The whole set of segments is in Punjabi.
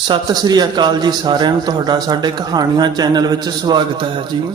ਸਤਿ ਸ੍ਰੀ ਅਕਾਲ ਜੀ ਸਾਰਿਆਂ ਨੂੰ, ਤੁਹਾਡਾ ਸਾਡੇ ਕਹਾਣੀਆਂ ਚੈਨਲ ਵਿੱਚ ਸਵਾਗਤ ਹੈ ਜੀ।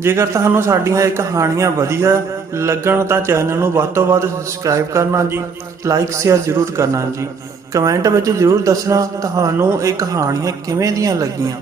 ਜੇਕਰ ਤੁਹਾਨੂੰ ਸਾਡੀਆਂ ਇਹ ਕਹਾਣੀਆਂ ਵਧੀਆ ਲੱਗਣ ਤਾਂ ਚੈਨਲ ਨੂੰ ਵੱਧ ਤੋਂ ਵੱਧ ਸਬਸਕ੍ਰਾਈਬ ਕਰਨਾ ਜੀ ਲਾਈਕ ਸ਼ੇਅਰ ਜ਼ਰੂਰ ਕਰਨਾ ਜੀ। ਕਮੈਂਟ ਵਿੱਚ ਜ਼ਰੂਰ ਦੱਸਣਾ ਤੁਹਾਨੂੰ ਇਹ ਕਹਾਣੀਆਂ ਕਿਵੇਂ ਦੀਆਂ ਲੱਗੀਆਂ।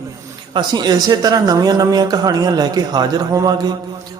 ਅਸੀਂ ਇਸੇ ਤਰ੍ਹਾਂ ਨਵੀਆਂ-ਨਵੀਆਂ ਕਹਾਣੀਆਂ ਲੈ ਕੇ ਹਾਜ਼ਰ ਹੋਵਾਂਗੇ।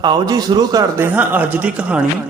ਆਓ ਜੀ, ਸ਼ੁਰੂ ਕਰਦੇ ਹਾਂ ਅੱਜ ਦੀ ਕਹਾਣੀ।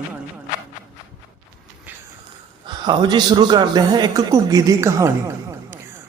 ਆਓ ਜੀ ਸ਼ੁਰੂ ਕਰਦੇ ਹਾਂ ਇੱਕ ਘੁੱਗੀ ਦੀ ਕਹਾਣੀ।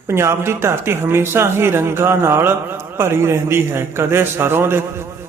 ਪੰਜਾਬ ਦੀ ਧਰਤੀ ਹਮੇਸ਼ਾ ਹੀ ਰੰਗਾਂ ਨਾਲ ਭਰੀ ਰਹਿੰਦੀ ਹੈ। ਕਦੇ ਸਰੋਂ ਦੇ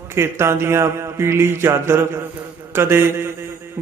ਖੇਤਾਂ ਦੀਆਂ ਪੀਲੀ ਚਾਦਰ, ਕਦੇ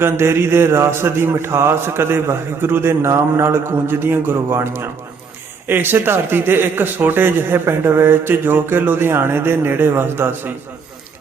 ਗੰਦੇਰੀ ਦੇ ਰਸ ਦੀ ਮਿਠਾਸ, ਕਦੇ ਵਾਹਿਗੁਰੂ ਦੇ ਨਾਮ ਨਾਲ ਗੂੰਜਦੀਆਂ ਗੁਰਬਾਣੀਆਂ। ਇਸੇ ਧਰਤੀ ਤੇ ਇੱਕ ਛੋਟੇ ਜਿਹੇ ਪਿੰਡ ਵਿੱਚ ਜੋ ਕਿ ਲੁਧਿਆਣੇ ਦੇ ਨੇੜੇ ਵਸਦਾ ਸੀ।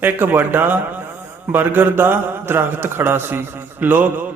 ਇੱਕ ਵੱਡਾ ਬਰਗਰ ਦਾ ਦਰਖਤ ਖੜਾ ਸੀ। ਲੋਕ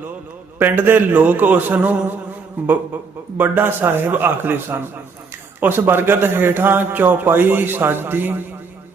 ਪਿੰਡ ਦੇ ਲੋਕ ਉਸ ਨੂੰ ਵੱਡਾ ਸਾਹਿਬ ਆਖਦੇ ਸਨ। ਉਸ 버ਗਰ ਹੇਠਾਂ ਚੌਪਾਈ ਸਜਦੀ,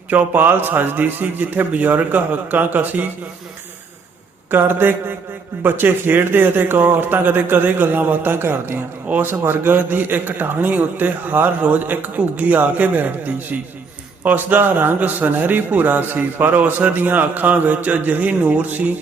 ਚੌਪਾਲ ਸਜਦੀ ਸੀ, ਜਿੱਥੇ ਬਜ਼ੁਰਗ ਹੱਕਾਂ ਕਸੀ ਕਰਦੇ, ਬੱਚੇ ਖੇਡਦੇ ਅਤੇ ਔਰਤਾਂ ਕਦੇ ਕਦੇ ਗੱਲਾਂ ਬਾਤਾਂ ਕਰਦੀਆਂ। ਉਸ 버ਗਰ ਦੀ ਇੱਕ ਟਾਹਣੀ ਉੱਤੇ ਹਰ ਰੋਜ਼ ਇੱਕ ਘੁੱਗੀ ਆ ਕੇ ਬੈਠਦੀ ਸੀ। ਉਸ ਦਾ ਰੰਗ ਸੁਨਹਿਰੀ ਭੂਰਾ ਸੀ, ਪਰ ਉਸ ਦੀਆਂ ਅੱਖਾਂ ਵਿੱਚ ਅਜਿਹੀ ਨੂਰ ਸੀ,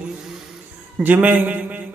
ਜਿਵੇਂ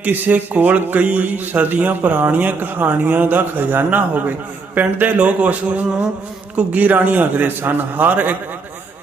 ਕਿਸੇ ਕੋਲ ਕਈ ਸਦੀਆਂ ਪੁਰਾਣੀਆਂ ਕਹਾਣੀਆਂ ਦਾ ਖਜ਼ਾਨਾ ਹੋਵੇ, ਪਿੰਡ ਦੇ ਲੋਕ ਉਸ ਨੂੰ ਘੁੱਗੀ ਰਾਣੀ ਆਖਦੇ ਸਨ। ਹਰ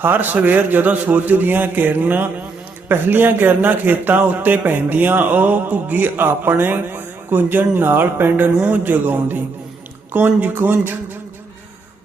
ਹਰ ਸਵੇਰ ਜਦੋਂ ਸੂਰਜ ਦੀਆਂ ਕਿਰਨਾਂ, ਪਹਿਲੀਆਂ ਕਿਰਨਾਂ ਖੇਤਾਂ ਉੱਤੇ ਪੈਂਦੀਆਂ, ਉਹ ਘੁੱਗੀ ਆਪਣੇ ਕੁੰਜਣ ਨਾਲ ਪਿੰਡ ਨੂੰ ਜਗਾਉਂਦੀ। ਕੁੰਜ ਕੁੰਜ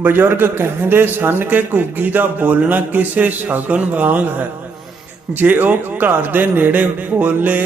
ਬਜ਼ੁਰਗ ਕਹਿੰਦੇ ਸਨ ਕਿ ਘੁੱਗੀ ਦਾ ਬੋਲਣਾ ਕਿਸੇ ਸ਼ਗਨ ਵਾਂਗ ਹੈ। ਜੇ ਉਹ ਘਰ ਦੇ ਨੇੜੇ ਬੋਲੇ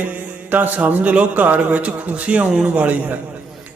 ਤਾਂ ਸਮਝ ਲਓ ਘਰ ਵਿੱਚ ਖੁਸ਼ੀ ਆਉਣ ਵਾਲੀ ਹੈ।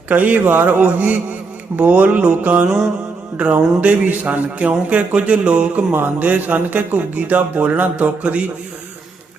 ਕਈ ਵਾਰ ਉਹੀ ਬੋਲ ਲੋਕਾਂ ਨੂੰ ਡਰਾਉਂਦੇ ਵੀ ਸਨ, ਕਿਉਂਕਿ ਕੁਝ ਲੋਕ ਮੰਨਦੇ ਸਨ ਕਿ ਘੁੱਗੀ ਦਾ ਬੋਲਣਾ ਦੁੱਖ ਦੀ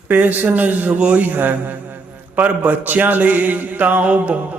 ਪੇਸ਼ਨਗੋਈ ਹੈ। ਪਰ ਬੱਚਿਆਂ ਲਈ ਤਾਂ ਉਹ ਬਹੁ-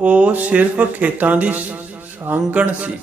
ਉਹ ਸਿਰਫ ਖੇਤਾਂ ਦੀ ਸਾਂਗਣ ਸੀ।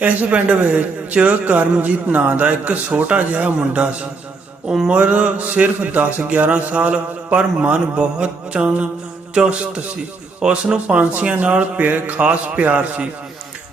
ਇਸ ਪਿੰਡ ਵਿੱਚ ਕਰਮਜੀਤ ਨਾਂ ਦਾ ਇੱਕ ਛੋਟਾ ਜਿਹਾ ਮੁੰਡਾ ਸੀ। ਉਮਰ ਸਿਰਫ 10-11 ਸਾਲ, ਪਰ ਮਨ ਬਹੁਤ ਚੰਨ ਚੁਸਤ ਸੀ। ਉਸ ਨੂੰ ਪੰਛੀਆਂ ਨਾਲ ਖਾਸ ਪਿਆਰ ਸੀ।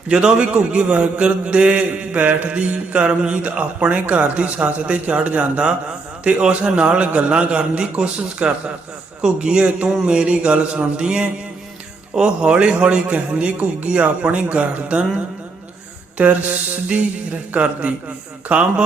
ਜਦੋਂ ਵੀ ਘੁੱਗੀ ਵਰਗਰ ਦੇ ਬੈਠਦੀ, ਕਰਮਜੀਤ ਆਪਣੇ ਘਰ ਦੀ ਛੱਤ ਤੇ ਚੜ ਜਾਂਦਾ ਤੇ ਉਸ ਨਾਲ ਗੱਲਾਂ ਕਰਨ ਦੀ ਕੋਸ਼ਿਸ਼ ਕਰਦਾ। ਘੁੱਗੀਏ, ਤੂੰ ਮੇਰੀ ਗੱਲ ਸੁਣਦੀ ਏ? ਉਹ ਹੌਲੀ-ਹੌਲੀ ਕਹਿੰਦੀ, ਘੁੱਗੀ ਆਪਣੀ ਗਰਦਨ ਤਰਸਦੀ ਕਰਦੀ। ਖੰਭ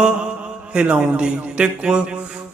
ਹਿਲਾਉਂਦੀ ਤੇ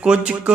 ਕੁਝ ਕੁ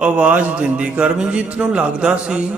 ਆਵਾਜ਼ ਦਿੰਦੀ। ਕਰਮਜੀਤ ਨੂੰ ਲੱਗਦਾ ਸੀ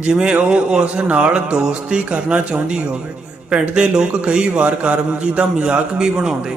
ਜਿਵੇਂ ਉਹ ਉਸ ਨਾਲ ਦੋਸਤੀ ਕਰਨਾ ਚਾਹੁੰਦੀ ਹੋਵੇ। ਪਿੰਡ ਦੇ ਲੋਕ ਕਈ ਵਾਰ ਕਰਮਜੀਤ ਦਾ ਮਜ਼ਾਕ ਵੀ ਬਣਾਉਂਦੇ।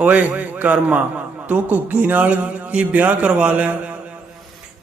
ਓਏ ਕਰਮਾ, ਤੂੰ ਘੁੱਗੀ ਨਾਲ ਹੀ ਵਿਆਹ ਕਰਵਾ ਲੈ।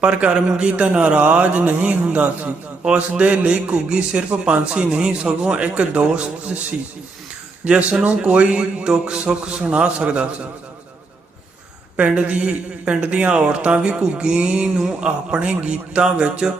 ਪਰ ਕਰਮਜੀਤ ਨਾਰਾਜ਼ ਨਹੀਂ ਹੁੰਦਾ ਸੀ। ਉਸ ਦੇ ਲਈ ਘੁੱਗੀ ਸਿਰਫ ਪੰਛੀ ਨਹੀਂ, ਸਗੋਂ ਇੱਕ ਦੋਸਤ ਸੀ, ਜਿਸ ਨੂੰ ਕੋਈ ਦੁੱਖ ਸੁੱਖ ਸੁਣਾ ਸਕਦਾ ਸੀ। ਪਿੰਡ ਦੀ, ਪਿੰਡ ਦੀਆਂ ਔਰਤਾਂ ਵੀ ਘੁੱਗੀ ਨੂੰ ਆਪਣੇ ਗੀਤਾਂ ਵਿੱਚ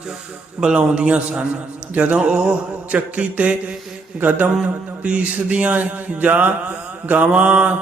ਬੁਲਾਉਂਦੀਆਂ ਸਨ। ਜਦੋਂ ਉਹ ਚੱਕੀ ਤੇ ਗਦਮ ਪੀਸਦੀਆਂ ਜਾਂ ਗਾਵਾਂ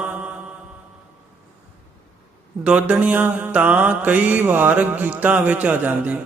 ਦੋਦਣੀਆਂ ਤਾਂ ਕਈ ਵਾਰ ਗੀਤਾਂ ਵਿੱਚ ਆ ਜਾਂਦੀ।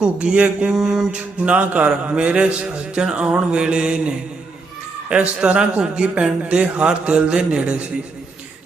ਘੁੱਗੀਏ ਕੂੰਜ ਨਾ ਕਰ, ਮੇਰੇ ਸੱਜਣ ਆਉਣ ਵੇਲੇ ਨੇ। ਇਸ ਤਰ੍ਹਾਂ ਘੁੱਗੀ ਪਿੰਡ ਦੇ ਹਰ ਦਿਲ ਦੇ ਨੇੜੇ ਸੀ।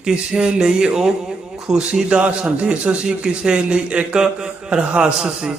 ਕਿਸੇ ਲਈ ਉਹ ਖੁਸ਼ੀ ਦਾ ਸੰਦੇਸ਼ ਸੀ, ਕਿਸੇ ਲਈ ਇੱਕ ਰਹੱਸ ਸੀ।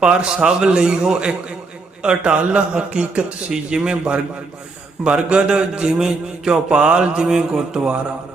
ਪਰ ਸਭ ਲਈ ਉਹ ਇੱਕ ਅਟਲ ਹਕੀਕਤ ਸੀ, ਜਿਵੇਂ ਬਰਗਦ, ਜਿਵੇਂ ਚੌਪਾਲ, ਜਿਵੇਂ ਗੁਰਦੁਆਰਾ।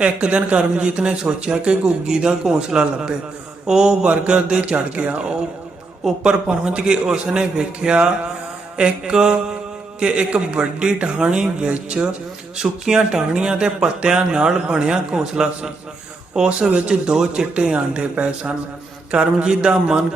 ਇੱਕ ਦਿਨ ਕਰਮਜੀਤ ਨੇ ਸੋਚਿਆ ਕਿ ਗੁੱਗੀ ਦਾ ਘੋਂਸਲਾ ਲੱਭੇ। ਉਹ ਬਰਗਦ ਦੇ ਚੜ ਗਿਆ। ਉਹ ਉੱਪਰ ਪਹੁੰਚ ਕੇ ਉਸਨੇ ਵੇਖਿਆ, ਇੱਕ ਕਿ ਇੱਕ ਵੱਡੀ ਟਾਹਣੀ ਵਿੱਚ ਸੁੱਕੀਆਂ ਟਾਹਣੀਆਂ ਤੇ ਪੱਤਿਆਂ ਨਾਲ ਬਣਿਆ ਘੋਂਸਲਾ ਸੀ। ਉਸ ਵਿੱਚ ਦੋ ਚਿੱਟੇ ਆਂਡੇ ਪਏ ਸਨ। ਕਰਮਜੀਤ ਦਾ ਮਨ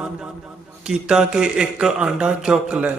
ਕੀਤਾ ਕਿ ਇੱਕ ਆਂਡਾ ਚੁੱਕ ਲੈ,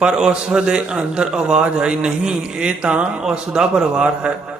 ਪਰ ਉਸ ਦੇ ਅੰਦਰ ਆਵਾਜ਼ ਆਈ, ਨਹੀਂ, ਇਹ ਤਾਂ ਉਸ ਦਾ ਪਰਿਵਾਰ ਹੈ।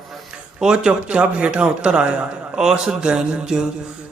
ਉਹ ਚੁੱਪਚਾਪ ਹੇਠਾਂ ਉਤਰ ਆਇਆ। ਉਸ ਦਿਨ ਜ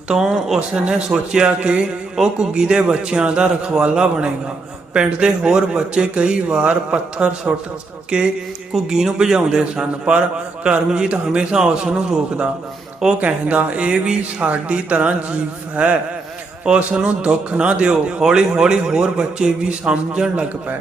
ਤੋਂ ਉਸ ਨੇ ਸੋਚਿਆ ਕਿ ਉਹ ਘੁੱਗੀ ਦੇ ਬੱਚਿਆਂ ਦਾ ਰਖਵਾਲਾ ਬਣੇਗਾ। ਪਿੰਡ ਦੇ ਹੋਰ ਬੱਚੇ ਕਈ ਵਾਰ ਪੱਥਰ ਸੁੱਟ ਕੇ ਘੁੱਗੀ ਨੂੰ ਭਜਾਉਂਦੇ ਸਨ, ਪਰ ਕਰਮਜੀਤ ਹਮੇਸ਼ਾ ਉਸ ਨੂੰ ਰੋਕਦਾ। ਉਹ ਕਹਿੰਦਾ, ਇਹ ਵੀ ਸਾਡੀ ਤਰ੍ਹਾਂ ਜੀਵ ਹੈ। ਉਸ ਨੂੰ ਦੁੱਖ ਨਾ ਦਿਓ। ਹੌਲੀ ਹੌਲੀ ਹੋਰ ਬੱਚੇ ਵੀ ਸਮਝਣ ਲੱਗ ਪਏ।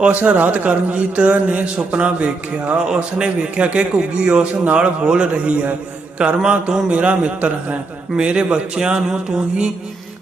ਉਸ ਰਾਤ ਕਰਮਜੀਤ ਨੇ ਸੁਪਨਾ ਵੇਖਿਆ, ਉਸਨੇ ਵੇਖਿਆ ਕਿ ਘੁੱਗੀ ਉਸ ਨਾਲ ਬੋਲ ਰਹੀ ਹੈ, ਕਰਮਾ ਤੂੰ ਮੇਰਾ ਮਿੱਤਰ ਹੈ, ਮੇਰੇ ਬੱਚਿਆਂ ਨੂੰ ਤੂੰ ਹੀ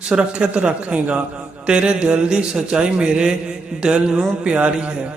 ਸੁਰੱਖਿਅਤ ਰੱਖੇਗਾ, ਤੇਰੇ ਦਿਲ ਦੀ ਸਚਾਈ ਮੇਰੇ ਦਿਲ ਨੂੰ ਪਿਆਰੀ ਹੈ।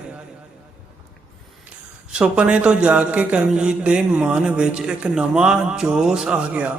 ਸੁਪਨੇ ਤੋਂ ਜਾ ਕੇ ਕਰਮਜੀਤ ਦੇ ਮਨ ਵਿੱਚ ਇੱਕ ਨਵਾਂ ਜੋਸ਼ ਆ ਗਿਆ।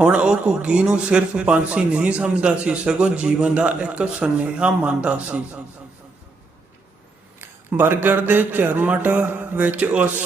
ਹੁਣ ਉਹ ਘੁੱਗੀ ਨੂੰ ਸਿਰਫ ਪੰਛੀ ਨਹੀਂ ਸਮਝਦਾ ਸੀ, ਸਗੋਂ ਜੀਵਨ ਦਾ ਇੱਕ ਸੁਨੇਹਾ ਮੰਨਦਾ ਸੀ। ਬਰਗਰ ਦੇ ਚਰਮਟ ਵਿੱਚ ਉਸ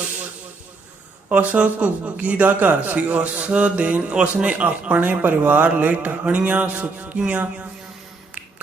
ਉਸ ਘੁੱਗੀ ਦਾ ਘਰ ਸੀ। ਉਸ ਦਿਨ ਉਸ ਨੇ ਆਪਣੇ ਪਰਿਵਾਰ ਲਈ ਟਹਣੀਆਂ ਸੁੱਕੀਆਂ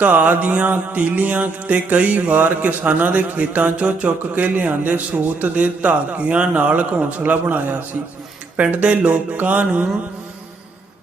ਘਾਹ ਦੀਆਂ ਤੀਲੀਆਂ ਤੇ ਕਈ ਵਾਰ ਕਿਸਾਨਾਂ ਦੇ ਖੇਤਾਂ 'ਚੋਂ ਚੁੱਕ ਕੇ ਲਿਆਂਦੇ ਸੂਤ ਦੇ ਧਾਗਿਆਂ ਨਾਲ ਘੋਂਸਲਾ ਬਣਾਇਆ ਸੀ। ਪਿੰਡ ਦੇ ਲੋਕਾਂ ਨੂੰ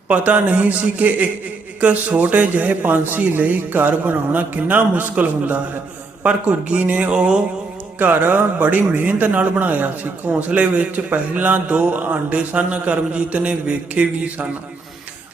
ਪਤਾ ਨਹੀਂ ਸੀ ਕਿ ਇੱਕ ਛੋਟੇ ਜਿਹੇ ਪੰਛੀ ਲਈ ਘਰ ਬਣਾਉਣਾ ਕਿੰਨਾ ਮੁਸ਼ਕਲ ਹੁੰਦਾ ਹੈ, ਪਰ ਘੁੱਗੀ ਨੇ ਉਹ ਘਰ ਬੜੀ ਮਿਹਨਤ ਨਾਲ ਬਣਾਇਆ ਸੀ। ਘੋਂਸਲੇ ਵਿੱਚ ਪਹਿਲਾਂ ਦੋ ਆਂਡੇ ਸਨ, ਕਰਮਜੀਤ ਨੇ ਵੇਖੇ ਵੀ ਸਨ।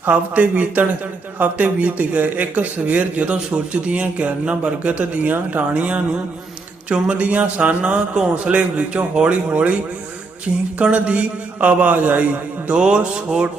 ਹਫ਼ਤੇ ਬੀਤਣ, ਹਫ਼ਤੇ ਬੀਤ ਗਏ। ਇੱਕ ਸਵੇਰ ਜਦੋਂ ਸੂਰਜ ਦੀਆਂ ਕਿਰਨਾਂ ਬਰਗਤ ਦੀਆਂ ਟਾਹਣੀਆਂ ਨੂੰ ਚੁੰਮਦੀਆਂ ਸਨ, ਘੋਂਸਲੇ ਵਿੱਚੋਂ ਹੌਲੀ-ਹੌਲੀ ਚੀਂਕਣ ਦੀ ਆਵਾਜ਼ ਆਈ। ਦੋ ਛੋਟ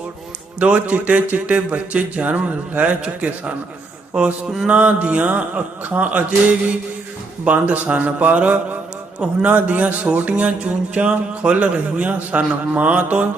ਦੋ ਚਿੱਟੇ ਚਿੱਟੇ ਬੱਚੇ ਜਨਮ ਲੈ ਚੁੱਕੇ ਸਨ। ਉਹਨਾਂ ਦੀਆਂ ਅੱਖਾਂ ਅਜੇ ਵੀ ਬੰਦ ਸਨ, ਪਰ ਉਹਨਾਂ ਦੀਆਂ ਛੋਟੀਆਂ ਚੂੰਚਾਂ ਖੁੱਲ ਰਹੀਆਂ ਸਨ। ਮਾਂ ਤੋਂ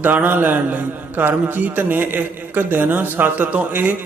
ਦਾਣਾ ਲੈਣ ਲਈ। ਕਰਮਜੀਤ ਨੇ ਇੱਕ ਦਿਨ ਸੱਤ ਤੋਂ ਇਹ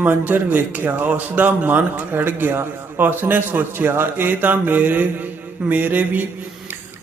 ਮੰਜ਼ਰ ਵੇਖਿਆ। ਉਸ ਦਾ ਮਨ ਖਿੜ ਗਿਆ। ਉਸ ਨੇ ਸੋਚਿਆ, ਇਹ ਤਾਂ ਮੇਰੇ ਮੇਰੇ ਵੀ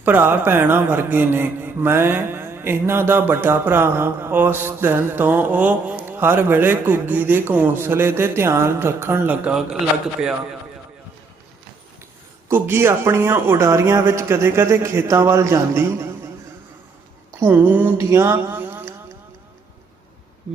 ਭਰਾ ਭੈਣਾਂ ਵਰਗੇ ਨੇ। ਮੈਂ ਇਹਨਾਂ ਦਾ ਵੱਡਾ ਭਰਾ ਹਾਂ। ਉਸ ਦਿਨ ਤੋਂ ਉਹ ਹਰ ਵੇਲੇ ਘੁੱਗੀ ਦੇ ਘੋਂਸਲੇ ਤੇ ਧਿਆਨ ਰੱਖਣ ਲੱਗਾ, ਲੱਗ ਪਿਆ। ਘੁੱਗੀ ਆਪਣੀਆਂ ਉਡਾਰੀਆਂ ਵਿੱਚ ਕਦੇ-ਕਦੇ ਖੇਤਾਂ ਵੱਲ ਜਾਂਦੀ। ਖੂਨ ਦੀਆਂ,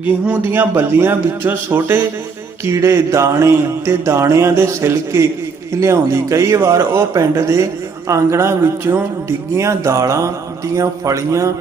ਗੇਹੂੰ ਦੀਆਂ ਬੱਲੀਆਂ ਵਿੱਚੋਂ ਛੋਟੇ ਕੀੜੇ ਦਾਣੇ ਤੇ ਦਾਣਿਆਂ ਦੇ ਛਿਲਕੇ ਲਿਆਉਂਦੀ। ਕਈ ਵਾਰ ਉਹ ਪਿੰਡ ਦੇ ਆਂਗਣਾ ਵਿੱਚੋਂ ਡਿੱਗੀਆਂ ਦਾਲਾਂ ਦੀਆਂ ਫਲੀਆਂ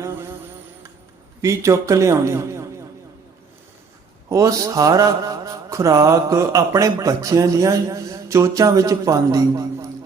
ਵੀ ਚੁੱਕ ਲਿਆਉਂਦੀ। ਉਹ ਸਾਰਾ ਖੁਰਾਕ ਆਪਣੇ ਬੱਚਿਆਂ ਦੀਆਂ ਚੋਚਾਂ ਵਿੱਚ ਪਾਉਂਦੀ।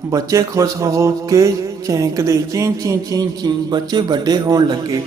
ਬੱਚੇ ਖੁਸ਼ ਹੋ ਕੇ ਚੈਂਕਦੇ ਚੀਂ ਚੀਂ ਚੀਂ ਚੀਂ ਬੱਚੇ ਵੱਡੇ ਹੋਣ ਲੱਗੇ।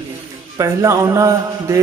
ਪਹਿਲਾਂ ਉਹਨਾਂ ਦੇ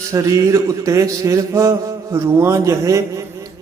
ਸਰੀਰ ਉੱਤੇ ਸਿਰਫ ਰੂਹਾਂ ਜਿਹੇ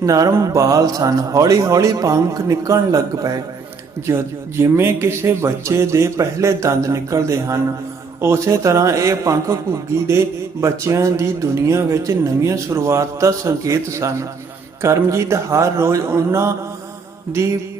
ਨਰਮ ਬਾਲ ਸਨ। ਹੌਲੀ ਹੌਲੀ ਪੰਖ ਨਿਕਲਣ ਲੱਗ ਪਏ। ਜਿਵੇਂ ਕਿਸੇ ਬੱਚੇ ਦੇ ਪਹਿਲੇ ਦੰਦ ਨਿਕਲਦੇ ਹਨ, ਉਸੇ ਤਰ੍ਹਾਂ ਇਹ ਪੰਖ ਘੁੱਗੀ ਦੇ ਬੱਚਿਆਂ ਦੀ ਦੁਨੀਆ ਵਿੱਚ ਨਵੀਆਂ ਸ਼ੁਰੂਆਤ ਦਾ ਸੰਕੇਤ ਸਨ। ਕਰਮਜੀਤ ਹਰ ਰੋਜ਼ ਉਹਨਾਂ ਦੀ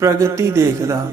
ਪ੍ਰਗਤੀ ਦੇਖਦਾ।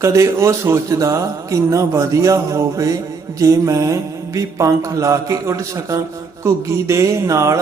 ਕਦੇ ਉਹ ਸੋਚਦਾ ਕਿੰਨਾ ਵਧੀਆ ਹੋਵੇ ਜੇ ਮੈਂ ਵੀ ਪੰਖ ਲਾ ਕੇ ਉੱਡ ਸਕਾਂ। ਘੁੱਗੀ ਦੇ ਨਾਲ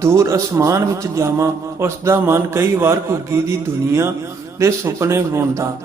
ਦੂਰ ਅਸਮਾਨ ਵਿੱਚ ਜਾਵਾਂ। ਉਸ ਦਾ ਮਨ ਕਈ ਵਾਰ ਘੁੱਗੀ ਦੀ ਦੁਨੀਆ ਦੇ ਸੁਪਨੇ ਬੁਣਦਾ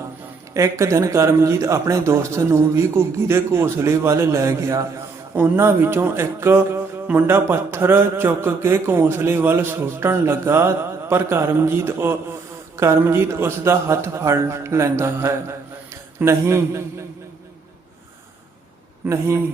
ਇੱਕ ਦਿਨ ਕਰਮਜੀਤ ਆਪਣੇ ਦੋਸਤ ਨੂੰ ਵੀ ਘੁੱਗੀ ਦੇ ਘੋਸਲੇ ਵੱਲ ਲੈ ਗਿਆ। ਉਹਨਾਂ ਵਿੱਚੋਂ ਇੱਕ ਮੁੰਡਾ ਪੱਥਰ ਚੁੱਕ ਕੇ ਘੋਸਲੇ ਵੱਲ ਸੁੱਟਣ ਲੱਗਾ, ਪਰ ਕਰਮਜੀਤ ਉਹ ਕਰਮਜੀਤ ਉਸ ਦਾ ਹੱਥ ਫੜ ਲੈਂਦਾ ਹੈ। ਨਹੀਂ ਨਹੀਂ,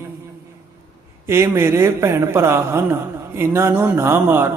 ਇਹ ਮੇਰੇ ਭੈਣ ਭਰਾ ਹਨ। ਇਹਨਾਂ ਨੂੰ ਨਾ ਮਾਰ।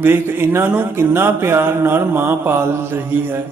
ਵੇਖ, ਇਹਨਾਂ ਨੂੰ ਕਿੰਨਾ ਪਿਆਰ ਨਾਲ ਮਾਂ ਪਾਲ ਰਹੀ ਹੈ।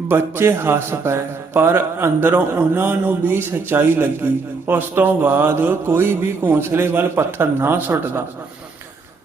ਬੱਚੇ ਹੱਸ ਪਏ, ਪਰ ਅੰਦਰੋਂ ਉਹਨਾਂ ਨੂੰ ਵੀ ਸੱਚਾਈ ਲੱਗੀ। ਉਸ ਤੋਂ ਬਾਅਦ ਕੋਈ ਵੀ ਘੋਂਸਲੇ ਵੱਲ ਪੱਥਰ ਨਾ ਸੁੱਟਦਾ।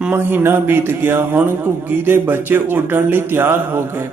ਮਹੀਨਾ ਬੀਤ ਗਿਆ, ਹੁਣ ਘੁੱਗੀ ਦੇ ਬੱਚੇ ਉੱਡਣ ਲਈ ਤਿਆਰ ਹੋ ਗਏ।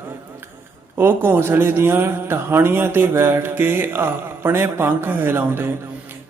ਉਹ ਘੋਂਸਲੇ ਦੀਆਂ ਟਹਾਣੀਆਂ ਤੇ ਬੈਠ ਕੇ ਆਪਣੇ ਪੰਖ ਹਿਲਾਉਂਦੇ।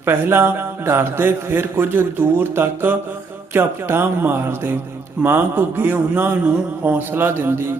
ਪਹਿਲਾਂ ਡਰਦੇ, ਫਿਰ ਕੁਝ ਦੂਰ ਤੱਕ ਝਪਟਾਂ ਮਾਰਦੇ। ਮਾਂ ਘੁੱਗੀ ਉਹਨਾਂ ਨੂੰ ਹੌਸਲਾ ਦਿੰਦੀ।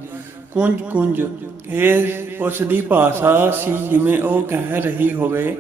ਕੁੰਜ ਕੁੰਜ, ਇਹ ਉਸ ਦੀ ਭਾਸ਼ਾ ਸੀ ਜਿਵੇਂ ਉਹ ਕਹਿ ਰਹੀ ਹੋਵੇ।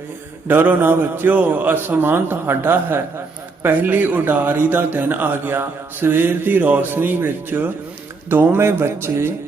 ਡਰੋ ਨਾ ਬੱਚਿਓ, ਅਸਮਾਨ ਤੁਹਾਡਾ ਹੈ। ਪਹਿਲੀ ਉਡਾਰੀ ਦਾ ਦਿਨ ਆ ਗਿਆ। ਸਵੇਰ ਦੀ ਰੌਸ਼ਨੀ ਵਿੱਚ ਦੋਵੇਂ ਬੱਚੇ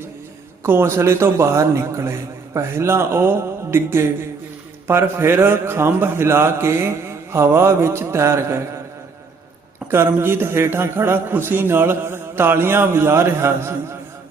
ਘੋਂਸਲੇ ਤੋਂ ਬਾਹਰ ਨਿਕਲੇ। ਪਹਿਲਾਂ ਉਹ ਡਿੱਗੇ, ਪਰ ਫਿਰ ਖੰਭ ਹਿਲਾ ਕੇ ਹਵਾ ਵਿੱਚ ਤੈਰ ਗਏ। ਕਰਮਜੀਤ ਹੇਠਾਂ ਖੜਾ ਖੁਸ਼ੀ ਨਾਲ ਤਾਲੀਆਂ ਵਜਾ ਰਿਹਾ ਸੀ।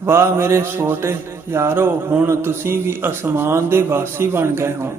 ਵਾਹ ਮੇਰੇ ਛੋਟੇ ਯਾਰੋ, ਹੁਣ ਤੁਸੀਂ ਵੀ ਅਸਮਾਨ ਦੇ ਵਾਸੀ ਬਣ ਗਏ ਹੋ।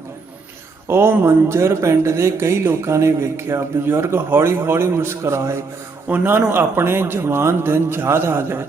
ਉਹ ਮੰਜ਼ਰ ਪਿੰਡ ਦੇ ਕਈ ਲੋਕਾਂ ਨੇ ਵੇਖਿਆ। ਬਜ਼ੁਰਗ ਹੌਲੀ-ਹੌਲੀ ਮੁਸਕਰਾਏ। ਉਹਨਾਂ ਨੂੰ ਆਪਣੇ ਜਵਾਨ ਦਿਨ ਯਾਦ ਆ ਗਏ।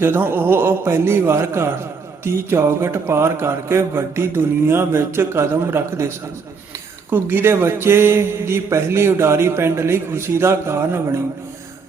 ਜਦੋਂ ਉਹ ਉਹ ਪਹਿਲੀ ਵਾਰ ਘਰ ਦੀ ਚੌਗਟ ਪਾਰ ਕਰਕੇ ਵੱਡੀ ਦੁਨੀਆ ਵਿੱਚ ਕਦਮ ਰੱਖਦੇ ਸਨ। ਘੁੱਗੀ ਦੇ ਬੱਚੇ ਦੀ ਪਹਿਲੀ ਉਡਾਰੀ ਪਿੰਡ ਲਈ ਖੁਸ਼ੀ ਦਾ ਕਾਰਨ ਬਣੀ।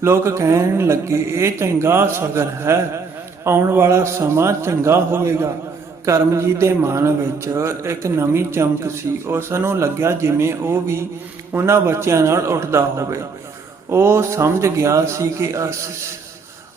ਲੋਕ ਕਹਿਣ ਲੱਗੇ, ਇਹ ਚੰਗਾ ਸਗਨ ਹੈ। ਆਉਣ ਵਾਲਾ ਸਮਾਂ ਚੰਗਾ ਹੋਵੇਗਾ। ਕਰਮਜੀਤ ਦੇ ਮਨ ਵਿੱਚ ਇੱਕ ਨਵੀਂ ਚਮਕ ਸੀ। ਉਸ ਨੂੰ ਲੱਗਿਆ ਜਿਵੇਂ ਉਹ ਵੀ ਉਹਨਾਂ ਬੱਚਿਆਂ ਨਾਲ ਉੱਠਦਾ ਹੋਵੇ। ਉਹ ਸਮਝ ਗਿਆ ਸੀ ਕਿ ਅਸ-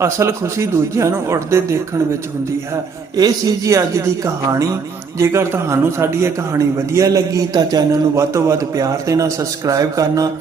ਅਸਲ ਖੁਸ਼ੀ ਦੂਜਿਆਂ ਨੂੰ ਉੱਠਦੇ ਦੇਖਣ ਵਿੱਚ ਹੁੰਦੀ ਹੈ। ਇਹ ਸੀ ਜੀ ਅੱਜ ਦੀ ਕਹਾਣੀ। ਜੇਕਰ ਤੁਹਾਨੂੰ ਸਾਡੀ ਇਹ ਕਹਾਣੀ ਵਧੀਆ ਲੱਗੀ ਤਾਂ ਚੈਨਲ ਨੂੰ ਵੱਧ ਤੋਂ ਵੱਧ ਪਿਆਰ ਦੇਣਾ, ਸਬਸਕ੍ਰਾਈਬ ਕਰਨਾ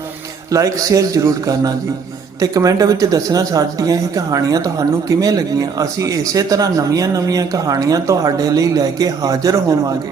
ਲਾਈਕ, ਸ਼ੇਅਰ ਜ਼ਰੂਰ ਕਰਨਾ ਜੀ ਤੇ ਕਮੈਂਟ ਵਿੱਚ ਦੱਸਣਾ ਸਾਡੀਆਂ ਇਹ ਕਹਾਣੀਆਂ ਤੁਹਾਨੂੰ ਕਿਵੇਂ ਲੱਗੀਆਂ। ਅਸੀਂ ਇਸੇ ਤਰ੍ਹਾਂ ਨਵੀਆਂ-ਨਵੀਆਂ ਕਹਾਣੀਆਂ ਤੁਹਾਡੇ ਲਈ ਲੈ ਕੇ ਹਾਜ਼ਰ ਹੋਵਾਂਗੇ।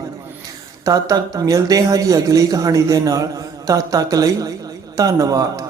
ਤਦ ਤੱਕ ਮਿਲਦੇ ਹਾਂ ਜੀ ਅਗਲੀ ਕਹਾਣੀ ਦੇ ਨਾਲ। ਤਦ ਤੱਕ ਲਈ ਧੰਨਵਾਦ।